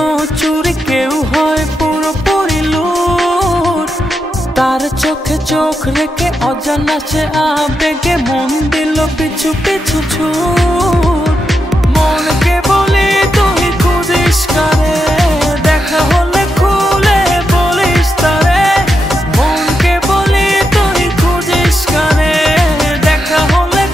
নজর কেউ হয় পুরোপুরি লোর তার চোখে চোখ রেখে অজানা সে আবেগে মন দিল পিছু পিছু ছুট।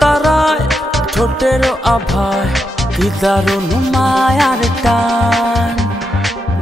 তারায় ঠোঁটের আভায় কি দারুণ মায়ার টান।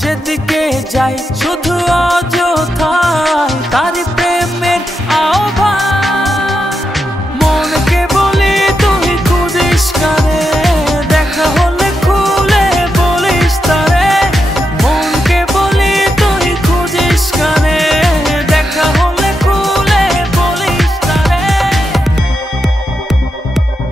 যেদিকে যাই শুধু অযোথায় তারি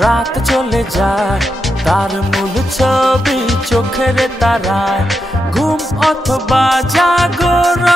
রাত চলে যায় তার মূল ছবি চোখের তারায়। ঘুম অথবা জাগরণ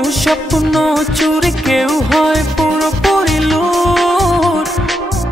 কেউ স্বপ্ন চুরি, কেউ হয় পুরো লুট।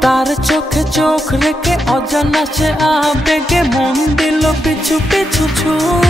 তার চোখে চোখ রেখে অজানা সে আবেগে মন দিল, পিছু পিছু ছুট।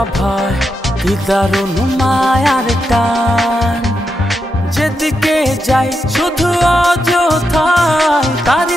আভায় কি মায়ার টান। যেদিকে যাই শুধু অযথায় তারি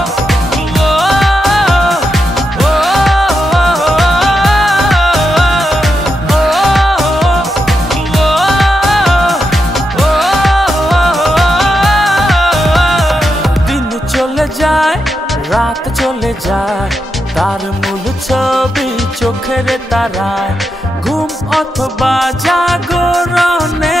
রাত চলে যায় তার মূল ছবি চোখের তারায়। ঘুম অথবা জাগরণে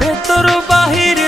ভেতর বাহির